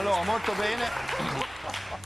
Allora, molto bene.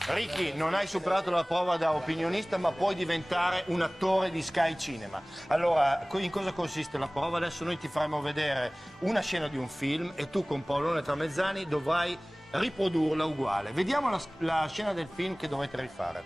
Ricky, non hai superato la prova da opinionista, ma puoi diventare un attore di Sky Cinema. Allora, in cosa consiste la prova? Adesso noi ti faremo vedere una scena di un film e tu con Paolone Tramezzani dovrai riprodurla uguale. Vediamo la, la scena del film che dovete rifare.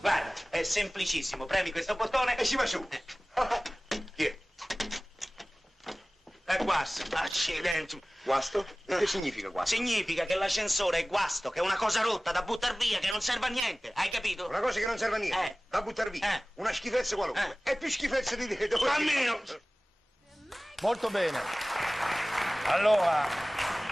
Guarda, è semplicissimo. Premi questo bottone e si va su. Chi è? È guasto. Accidenti. Guasto? Che significa guasto? Significa che l'ascensore è guasto, che è una cosa rotta da buttare via, che non serve a niente. Hai capito? Una cosa che non serve a niente, Eh. da buttare via. Eh. Una schifezza qualunque. E più schifezza di te. Cammino. Molto bene. Allora,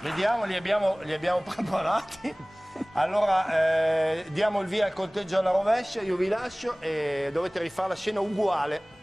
vediamo, li abbiamo, li abbiamo preparati. Allora, eh, diamo il via al conteggio alla rovescia, io vi lascio e dovete rifare la scena uguale.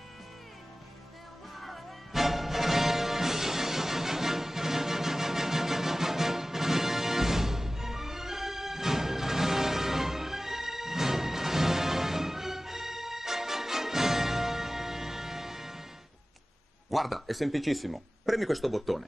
Guarda, è semplicissimo. Premi questo bottone.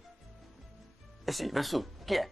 Eh sì, va su. Chi è?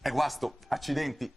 È guasto, accidenti.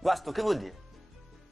Guasto, che vuol dire?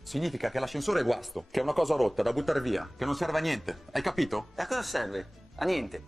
Significa che l'ascensore è guasto, che è una cosa rotta da buttare via, che non serve a niente. Hai capito? E a cosa serve? A niente.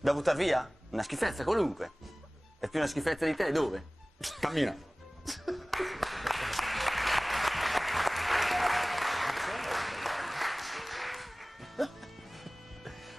Da buttar via? Una schifezza qualunque. È più una schifezza di te, dove? Cammina.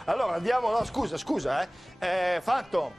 Allora, andiamo, no, scusa, scusa, eh. eh Phantom.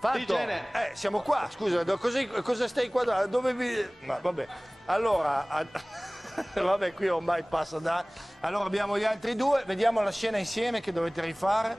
Phantom. Eh, siamo qua, scusa, così- cosa stai qua? Dove vi... Ma vabbè. Allora, a- vabbè, qui ormai passa da... Allora abbiamo gli altri due, vediamo la scena insieme che dovete rifare.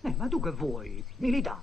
Eh, ma tu che vuoi? Milità?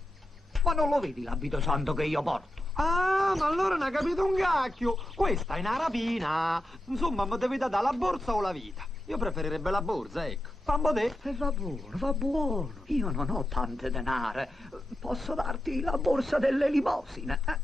Ma non lo vedi l'abito santo che io porto? Ah, ma allora non hai capito un cacchio. Questa è una rapina. Insomma, mi devi dare la borsa o la vita. Io preferirebbe la borsa, ecco. Fammo te. E va buono, va buono. Io non ho tante denare. Posso darti la borsa delle limosine. eh?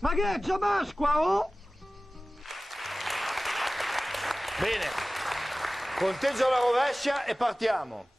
Ma che è già Pasqua, oh? Bene, conteggio alla rovescia e partiamo.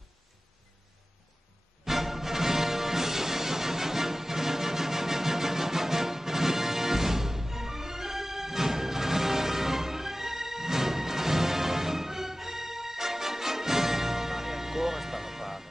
Ancora stanno parlando.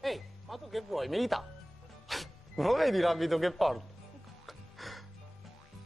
Ehi, ma tu che vuoi, milità? Non lo vedi l'abito che porto?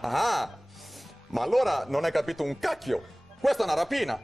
Ah, ma allora non hai capito un cacchio. Questa è una rapina.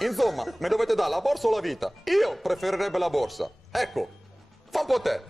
Insomma, mi dovete dare la borsa o la vita. Io preferirebbe la borsa. Ecco, fa un po' te.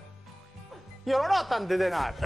Io non ho tante denari.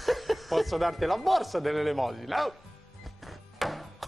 Posso darti la borsa delle elemosine. oh.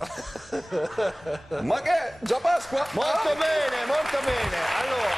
Ma che? Già Pasqua? Molto bene, molto bene. Allora,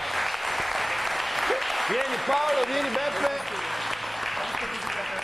vieni Paolo, vieni Beppe.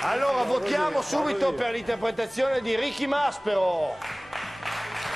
Allora, votiamo subito per l'interpretazione di Ricky Maspero.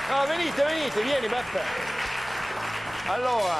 No, venite, venite, vieni Beppe. Allora,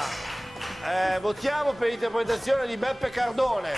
eh, votiamo per l'interpretazione di Beppe Cardone.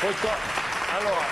Poi allora,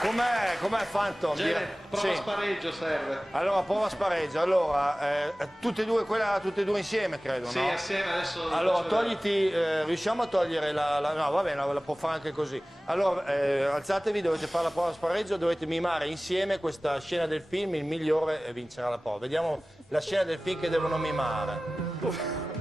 com'è, com'è Phantom? Gene, prova Sì. spareggio serve. Allora, prova spareggio. Allora, eh, tutte e due, quella tutte e due insieme, credo, Sì, no? assieme adesso. Allora, togliti, eh, riusciamo a togliere la, la- No, va bene, la, la può fare anche così. Allora, eh, alzatevi, dovete fare la prova spareggio, dovete mimare insieme questa scena del film, il migliore vincerà la prova. Vediamo la scena del film che devono mimare.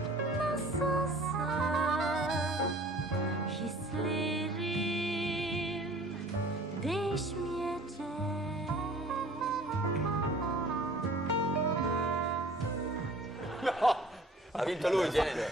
Ha vinto lui, genere.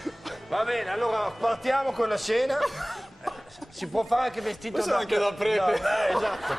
Va bene, allora partiamo con la scena. Eh, Si può fare anche vestito Questo è anche da prete. No, eh, esatto.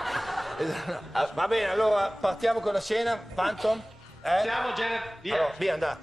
Esatto. Va bene, allora partiamo con la scena. Phantom? Eh? Siamo Gene, via. Allora, via, andà.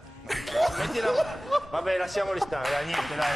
Mettila. Vabbè, lasciamoli stare, dai, niente, dai.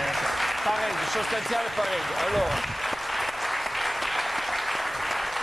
Pareggio, sostanziale pareggio. Allora.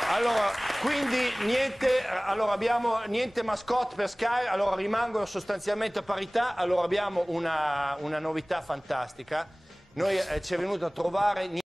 Allora, quindi niente, allora abbiamo niente mascotte per Sky, allora rimangono sostanzialmente a parità, allora abbiamo una, una novità fantastica. Noi eh, ci è venuto a trovare